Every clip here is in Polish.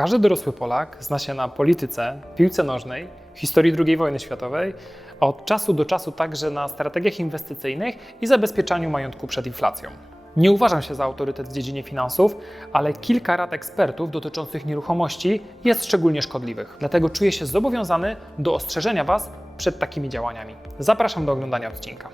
Każdy dorosły Polak zna się na polityce, piłce nożnej, historii II wojny światowej, a od czasu do czasu także na strategiach inwestycyjnych i zabezpieczaniu majątku przed inflacją. Nie uważam się za autorytet w dziedzinie finansów, ale kilka rad ekspertów dotyczących nieruchomości jest szczególnie szkodliwych. Dlatego czuję się zobowiązany do ostrzeżenia Was przed takimi działaniami. Zapraszam do oglądania odcinka.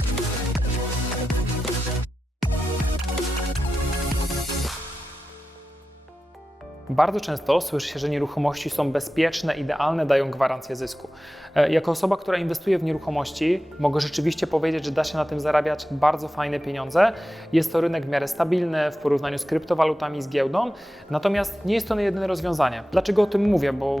Bardzo często słyszy się, że nieruchomości są bezpieczne, idealne, dają gwarancję zysku. E, Jako osoba, która inwestuje w nieruchomości, mogę rzeczywiście powiedzieć, że da się na tym zarabiać bardzo fajne pieniądze. Jest to rynek w miarę stabilny w porównaniu z kryptowalutami, z giełdą, natomiast nie jest to jedyne rozwiązanie. Dlaczego o tym mówię? Bo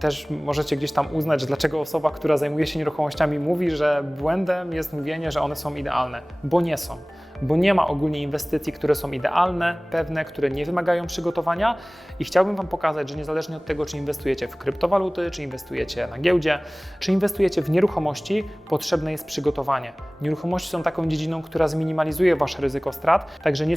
też możecie gdzieś tam uznać, że dlaczego osoba, która zajmuje się nieruchomościami, mówi, że błędem jest mówienie, że one są idealne, bo nie są bo nie ma ogólnie inwestycji, które są idealne, pewne, które nie wymagają przygotowania i chciałbym Wam pokazać, że niezależnie od tego, czy inwestujecie w kryptowaluty, czy inwestujecie na giełdzie, czy inwestujecie w nieruchomości, potrzebne jest przygotowanie. Nieruchomości są taką dziedziną, która zminimalizuje Wasze ryzyko strat, także nie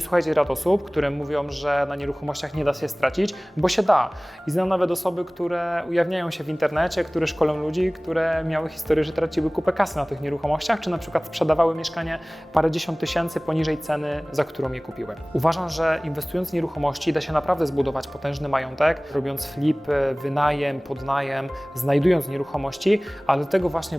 słuchajcie rad osób, które mówią, że na nieruchomościach nie da się stracić, bo się da. I znam nawet osoby, które ujawniają się w internecie, które szkolą ludzi, które miały historię, że traciły kupę kasy na tych nieruchomościach, czy na przykład sprzedawały mieszkanie parędziesiąt tysięcy poniżej ceny, za którą je kupiły. Uważam, że inwestując w nieruchomości da się naprawdę zbudować potężny majątek, robiąc flipy, wynajem, podnajem, znajdując nieruchomości, ale do tego właśnie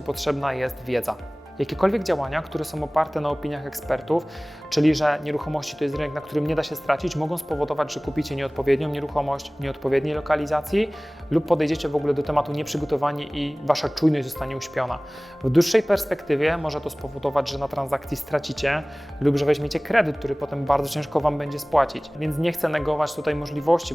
potrzebna jest wiedza. Jakiekolwiek działania, które są oparte na opiniach ekspertów, czyli że nieruchomości to jest rynek, na którym nie da się stracić, mogą spowodować, że kupicie nieodpowiednią nieruchomość, nieodpowiedniej lokalizacji lub podejdziecie w ogóle do tematu nieprzygotowani i wasza czujność zostanie uśpiona. W dłuższej perspektywie może to spowodować, że na transakcji stracicie lub że weźmiecie kredyt, który potem bardzo ciężko wam będzie spłacić. Więc nie chcę negować tutaj możliwości,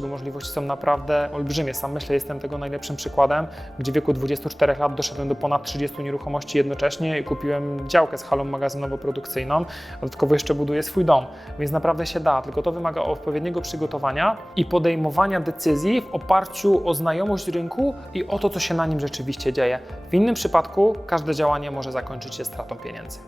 bo możliwości są naprawdę olbrzymie. Sam myślę, jestem tego najlepszym przykładem, gdzie w wieku 24 lat doszedłem do ponad 30 nieruchomości jednocześnie i kupiłem działkę z halą magazynowo-produkcyjną, dodatkowo jeszcze buduję swój dom, więc naprawdę się da, tylko to wymaga odpowiedniego przygotowania i podejmowania decyzji w oparciu o znajomość rynku i o to, co się na nim rzeczywiście dzieje. W innym przypadku każde działanie może zakończyć się stratą pieniędzy.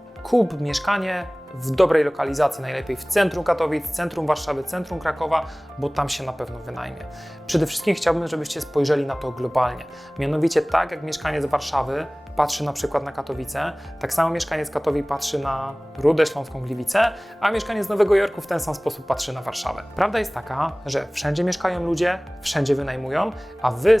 Kup mieszkanie w dobrej lokalizacji, najlepiej w centrum Katowic, centrum Warszawy, centrum Krakowa, bo tam się na pewno wynajmie. Przede wszystkim chciałbym, żebyście spojrzeli na to globalnie. Mianowicie tak jak mieszkaniec Warszawy patrzy na przykład na Katowice, tak samo mieszkaniec Katowic patrzy na Rudę Śląską Gliwicę, a mieszkaniec Nowego Jorku w ten sam sposób patrzy na Warszawę. Prawda jest taka, że wszędzie mieszkają ludzie, wszędzie wynajmują, a wy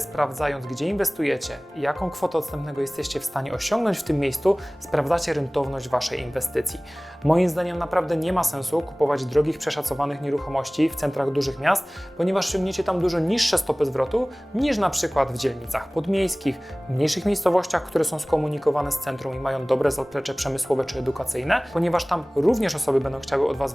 sprawdzając, gdzie inwestujecie i jaką kwotę odstępnego jesteście w stanie osiągnąć w tym miejscu, sprawdzacie rentowność waszej inwestycji. Moim zdaniem naprawdę nie ma sensu kupować drogich, przeszacowanych nieruchomości w centrach dużych miast, ponieważ osiągniecie tam dużo niższe stopy zwrotu niż na przykład w dzielnicach podmiejskich, mniejszych miejscowościach, które są skomunikowane z centrum i mają dobre zaplecze przemysłowe czy edukacyjne, ponieważ tam również osoby będą chciały od Was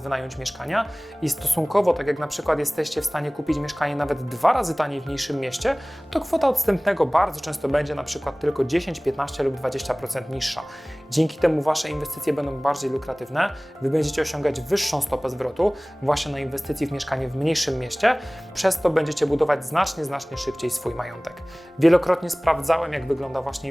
wynająć mieszkania i stosunkowo, tak jak na przykład jesteście w stanie kupić mieszkanie nawet dwa razy taniej w mniejszym mieście, to kwota odstępnego bardzo często będzie na przykład tylko 10, 15 lub 20% niższa. Dzięki temu Wasze inwestycje będą bardziej lukratywne, Wy będziecie osiągać wyższą stopę zwrotu właśnie na inwestycji w mieszkanie w mniejszym mieście, przez to będziecie budować znacznie, znacznie szybciej swój majątek. Wielokrotnie sprawdzałem, jak wygląda właśnie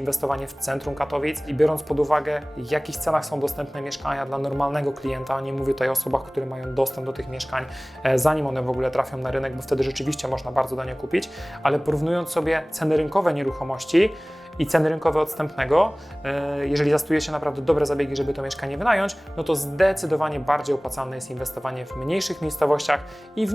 inwestowanie w centrum Katowic i biorąc pod uwagę, w jakich cenach są dostępne mieszkania dla normalnego klienta, nie mówię tutaj o osobach, które mają dostęp do tych mieszkań, e, zanim one w ogóle trafią na rynek, bo wtedy rzeczywiście można bardzo tanie kupić, ale porównując sobie ceny rynkowe nieruchomości, i ceny rynkowe odstępnego, e, jeżeli zastuje się naprawdę dobre zabiegi, żeby to mieszkanie wynająć, no to zdecydowanie bardziej opłacalne jest inwestowanie w mniejszych miejscowościach i w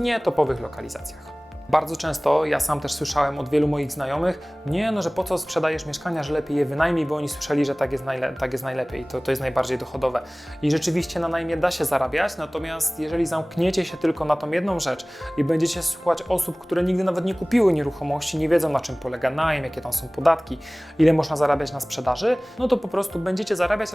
nietopowych lokalizacjach. Bardzo często ja sam też słyszałem od wielu moich znajomych, nie no, że po co sprzedajesz mieszkania, że lepiej je wynajmij, bo oni słyszeli, że tak jest, najle- tak jest najlepiej, to, to jest najbardziej dochodowe. I rzeczywiście na najmie da się zarabiać, natomiast jeżeli zamkniecie się tylko na tą jedną rzecz i będziecie słuchać osób, które nigdy nawet nie kupiły nieruchomości, nie wiedzą na czym polega najem, jakie tam są podatki, ile można zarabiać na sprzedaży, no to po prostu będziecie zarabiać,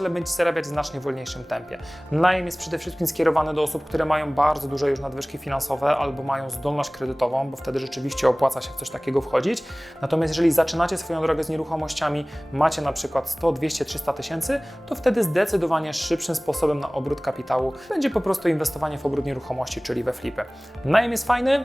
ale będziecie zarabiać w znacznie wolniejszym tempie. Najem jest przede wszystkim skierowany do osób, które mają bardzo duże już nadwyżki finansowe albo mają zdolność kredytową, bo wtedy rzeczywiście opłaca się w coś takiego wchodzić. Natomiast jeżeli zaczynacie swoją drogę z nieruchomościami, macie na przykład 100, 200, 300 tysięcy, to wtedy zdecydowanie szybszym sposobem na obrót kapitału będzie po prostu inwestowanie w obrót nieruchomości, czyli we flipy. Najem jest fajny,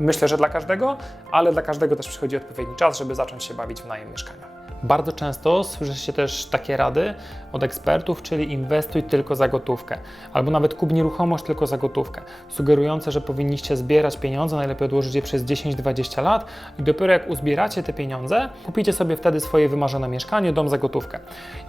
Myślę, że dla każdego, ale dla każdego też przychodzi odpowiedni czas, żeby zacząć się bawić w najem mieszkania. Bardzo często słyszy się też takie rady od ekspertów, czyli inwestuj tylko za gotówkę, albo nawet kup nieruchomość tylko za gotówkę, sugerujące, że powinniście zbierać pieniądze, najlepiej odłożyć je przez 10-20 lat i dopiero jak uzbieracie te pieniądze, kupicie sobie wtedy swoje wymarzone mieszkanie, dom za gotówkę.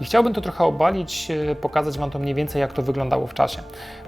I chciałbym to trochę obalić, e, pokazać Wam to mniej więcej, jak to wyglądało w czasie.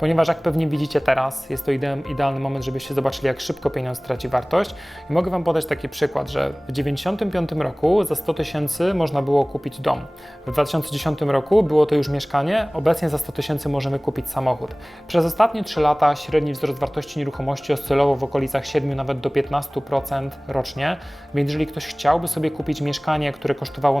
Ponieważ jak pewnie widzicie teraz, jest to ide- idealny moment, żebyście zobaczyli, jak szybko pieniądz traci wartość. I mogę Wam podać taki przykład, że w 1995 roku za 100 tysięcy można było kupić dom. W 2010 roku było to już mieszkanie, obecnie za 100 tysięcy możemy kupić samochód. Przez ostatnie 3 lata średni wzrost wartości nieruchomości oscylował w okolicach 7 nawet do 15% rocznie, więc jeżeli ktoś chciałby sobie kupić mieszkanie, które kosztowało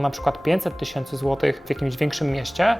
na przykład 500 tysięcy złotych w jakimś większym mieście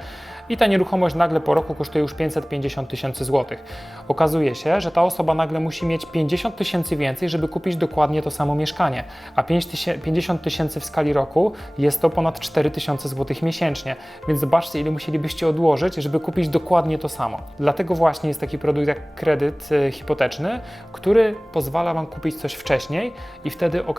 i ta nieruchomość nagle po roku kosztuje już 550 tysięcy złotych. Okazuje się, że ta osoba nagle musi mieć 50 tysięcy więcej, żeby kupić dokładnie to samo mieszkanie, a 5 tysię- 50 tysięcy w skali roku jest to ponad 4 tysiące złotych miesięcznie, więc zobaczcie ile musielibyście odłożyć, żeby kupić dokładnie to samo. Dlatego właśnie jest taki produkt jak kredyt e, hipoteczny, który pozwala Wam kupić coś wcześniej i wtedy ok,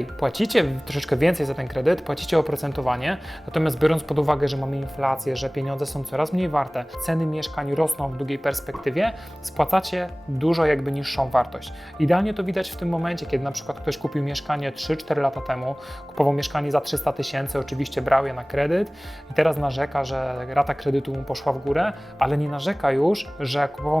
płacicie troszeczkę więcej za ten kredyt, płacicie oprocentowanie, natomiast biorąc pod uwagę, że mamy inflację, że pieniądze są coraz mniej warte, ceny mieszkań rosną w długiej perspektywie, spłacacie dużo jakby niższą wartość. Idealnie to widać w tym momencie, kiedy na przykład ktoś kupił mieszkanie 3-4 lata temu, kupował mieszkanie za 300 tysięcy, oczywiście brał je na kredyt i teraz narzeka, że rata kredytu mu poszła w górę, ale nie narzeka już, że kupował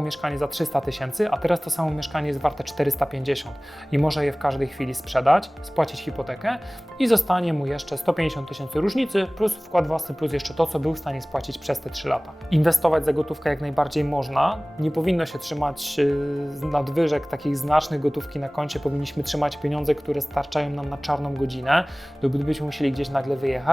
mieszkanie za 300 tysięcy, a teraz to samo mieszkanie jest warte 450 i może je w każdej chwili sprzedać, spłacić hipotekę i zostanie mu jeszcze 150 tysięcy różnicy plus wkład własny plus jeszcze to, co był w stanie spłacić przez te 3 lata. Inwestować za gotówkę jak najbardziej można. Nie powinno się trzymać yy, nadwyżek takich znacznych gotówki na koncie. Powinniśmy trzymać pieniądze, które starczają nam na czarną godzinę, gdybyśmy musieli gdzieś nagle wyjechać.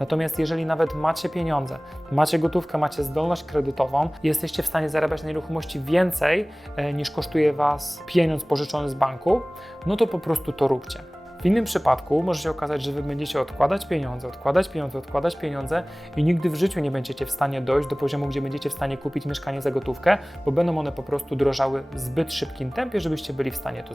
Natomiast jeżeli nawet macie pieniądze, macie gotówkę, macie zdolność kredytową, jesteście w stanie zarabiać na nieruchomości więcej e, niż kosztuje Was pieniądz pożyczony z banku, no to po prostu to róbcie. W innym przypadku może się okazać, że wy będziecie odkładać pieniądze, odkładać pieniądze, odkładać pieniądze i nigdy w życiu nie będziecie w stanie dojść do poziomu, gdzie będziecie w stanie kupić mieszkanie za gotówkę, bo będą one po prostu drożały w zbyt szybkim tempie, żebyście byli w stanie to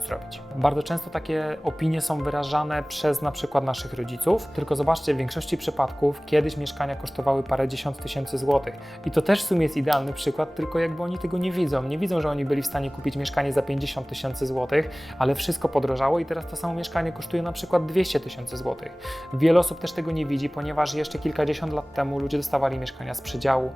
zrobić. Bardzo często takie opinie są wyrażane przez na przykład naszych rodziców, tylko zobaczcie, w większości przypadków kiedyś mieszkania kosztowały parę dziesiąt tysięcy złotych. I to też w sumie jest idealny przykład, tylko jakby oni tego nie widzą. Nie widzą, że oni byli w stanie kupić mieszkanie za 50 tysięcy złotych, ale wszystko podrożało i teraz to samo mieszkanie kosztuje na przykład 200 tysięcy złotych. Wiele osób też tego nie widzi, ponieważ jeszcze kilkadziesiąt lat temu ludzie dostawali mieszkania z przedziału,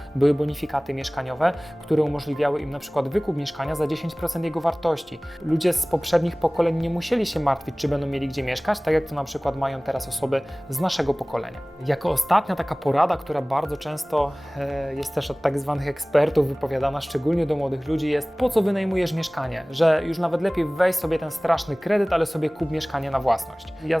były bonifikaty mieszkaniowe, które umożliwiały im na przykład wykup mieszkania za 10% jego wartości. Ludzie z poprzednich pokoleń nie musieli się martwić, czy będą mieli gdzie mieszkać, tak jak to na przykład mają teraz osoby z naszego pokolenia. Jako ostatnia taka porada, która bardzo często e, jest też od tak zwanych ekspertów wypowiadana, szczególnie do młodych ludzi, jest po co wynajmujesz mieszkanie? Że już nawet lepiej weź sobie ten straszny kredyt, ale sobie kup mieszkanie na własność. Ja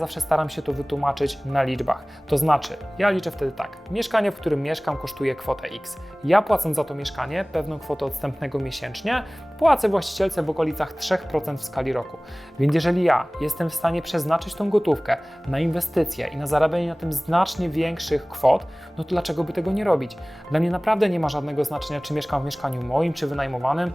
zawsze staram się to wytłumaczyć na liczbach. To znaczy, ja liczę wtedy tak. Mieszkanie, w którym mieszkam, kosztuje kwotę X. Ja płacąc za to mieszkanie pewną kwotę odstępnego miesięcznie, płacę właścicielce w okolicach 3% w skali roku. Więc jeżeli ja jestem w stanie przeznaczyć tą gotówkę na inwestycje i na zarabianie na tym znacznie większych kwot, no to dlaczego by tego nie robić? Dla mnie naprawdę nie ma żadnego znaczenia, czy mieszkam w mieszkaniu moim, czy wynajmowanym.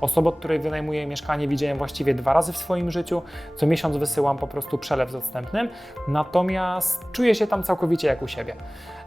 Osobę, od której wynajmuję mieszkanie, widziałem właściwie dwa razy w swoim życiu. Co miesiąc wysyłam po prostu przelew z odstępnym, natomiast czuję się tam całkowicie jak u siebie.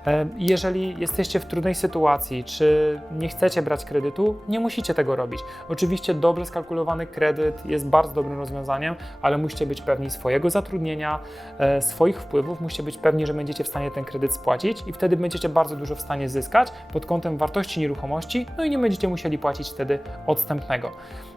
E, Jeżeli jesteście w trudnej sytuacji, czy nie chcecie brać kredytu, nie musicie tego robić. Oczywiście dobrze skalkulowany kredyt jest bardzo dobrym rozwiązaniem, ale musicie być pewni swojego zatrudnienia, e, swoich wpływów, musicie być pewni, że będziecie w stanie ten kredyt spłacić i wtedy będziecie bardzo dużo w stanie zyskać pod kątem wartości nieruchomości, no i nie będziecie musieli płacić wtedy odstępnego.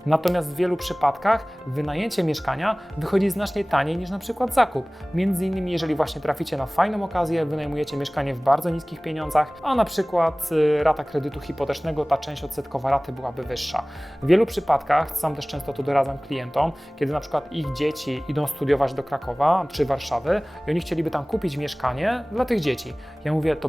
Natomiast w wielu przypadkach wynajęcie mieszkania wychodzi znacznie taniej niż na przykład zakup. Między innymi, jeżeli właśnie traficie na fajną okazję, wynajmujecie mieszkanie w bardzo niskich pieniądzach, a na przykład y, rata kredytu hipotecznego, ta część odsetkowa raty byłaby wyższa. W wielu przypadkach, sam też często to doradzam klientom, kiedy na przykład ich dzieci idą studiować do Krakowa czy Warszawy i oni chcieliby tam kupić mieszkanie dla tych dzieci. Ja mówię, to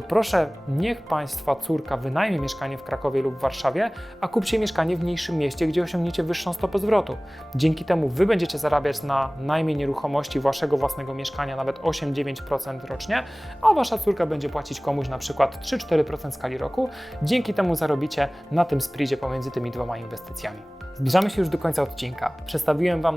proszę, niech Państwa córka wynajmie mieszkanie w Krakowie lub w Warszawie, a kupcie mieszkanie w mniejszym mieście, gdzie osiągniecie wyższą stopę zwrotu. Dzięki temu Wy będziecie zarabiać na najmie nieruchomości Waszego własnego mieszkania nawet 8-9% rocznie, a Wasza córka będzie płacić komuś na przykład 3-4% w skali roku. Dzięki temu zarobicie na tym spridzie pomiędzy tymi dwoma inwestycjami. Zbliżamy się już do końca odcinka. Przedstawiłem Wam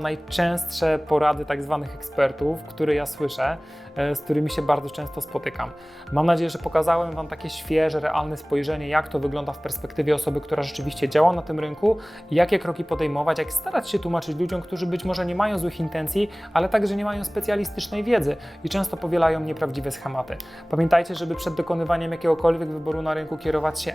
najczęstsze porady tak zwanych ekspertów, które ja słyszę, e, z którymi się bardzo często spotykam. Mam nadzieję, że pokazałem Wam takie świeże, realne spojrzenie, jak to wygląda w perspektywie osoby, która rzeczywiście działa na tym rynku, jakie kroki podejmować, jak starać się tłumaczyć ludziom, którzy być może nie mają złych intencji, ale także nie mają specjalistycznej wiedzy i często powielają nieprawdziwe schematy. Pamiętajcie, żeby przed dokonywaniem jakiegokolwiek wyboru na rynku kierować się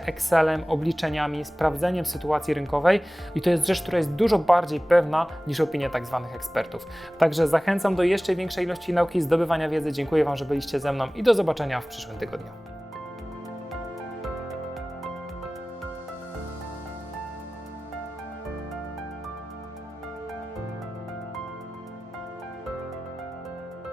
Excelem, obliczeniami, sprawdzeniem sytuacji rynkowej i to jest rzecz, która jest dużo bardziej pewna niż opinie tak zwanych ekspertów. Także zachęcam do jeszcze większej ilości nauki i zdobywania wiedzy. Dziękuję Wam, że byliście ze mną i do zobaczenia w przyszłym tygodniu.